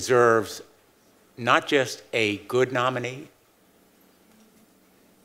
deserves not just a good nominee,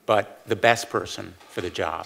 but the best person for the job.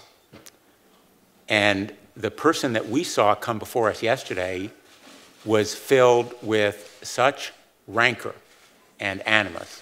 And the person that we saw come before us yesterday was filled with such rancor and animus,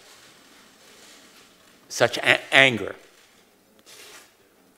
such anger,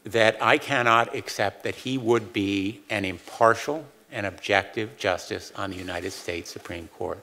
that I cannot accept that he would be an impartial and objective justice on the United States Supreme Court.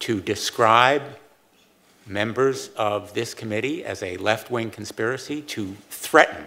To describe members of this committee as a left-wing conspiracy, to threaten,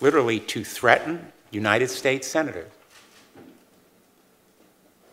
literally to threaten United States senators,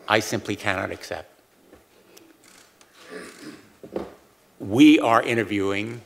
I simply cannot accept. We are interviewing,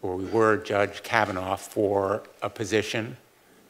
or we were Judge Kavanaugh, for a position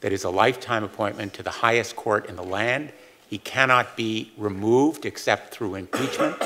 that is a lifetime appointment to the highest court in the land. He cannot be removed except through impeachment,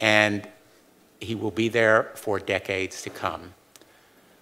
and he will be there for decades to come.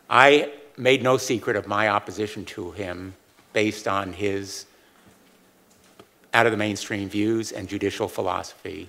I made no secret of my opposition to him based on his out of the mainstream views and judicial philosophy,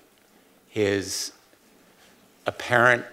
his apparent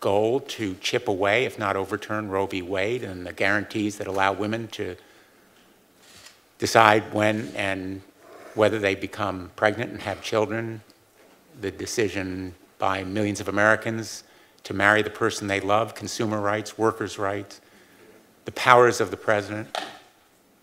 goal to chip away, if not overturn Roe v. Wade and the guarantees that allow women to decide when and whether they become pregnant and have children, the decision by millions of Americans to marry the person they love, consumer rights, workers' rights, the powers of the president,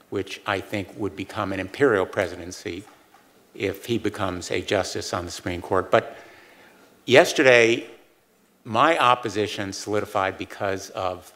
which I think would become an imperial presidency if he becomes a justice on the Supreme Court. But yesterday, my opposition solidified because of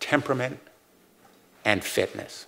temperament and fitness,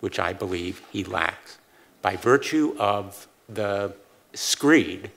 which I believe he lacks. By virtue of the screed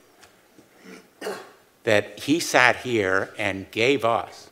that he sat here and gave us,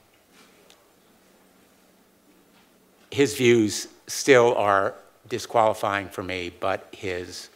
his views still are disqualifying for me, but his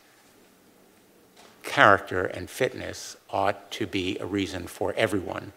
character and fitness ought to be a reason for everyone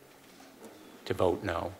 to vote no.